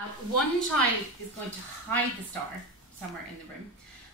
Uh, one child is going to hide the star somewhere in the room,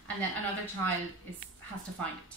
and then another child is has to find it.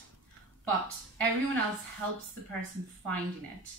But everyone else helps the person finding it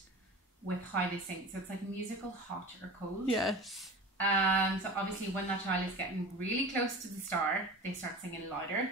with how they sing. So it's like musical hot or cold. Yes. Um, so obviously, when that child is getting really close to the star, they start singing louder.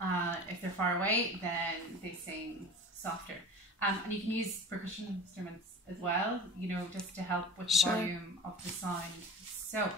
Uh, if they're far away, then they sing softer. Um, and you can use percussion instruments as well, you know, just to help with the Sure. volume of the sound. So,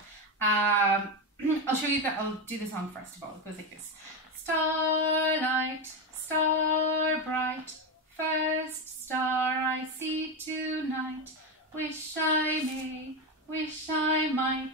um, I'll show you that. I'll do the song first of all. It goes like this: Starlight, star bright, first star I see tonight. Wish I may, wish I might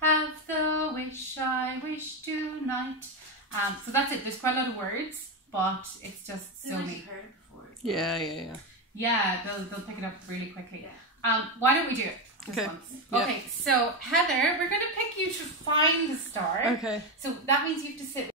have the wish I wish tonight. Um, so that's it. There's quite a lot of words, but it's just so might neat. heard before. Yeah, yeah, yeah. Yeah, they'll, they'll pick it up really quickly. Yeah. Um, why don't we do it this Okay. once? Yeah. Okay, so Heather, we're going to pick you to find the star. Okay. So that means you have to sit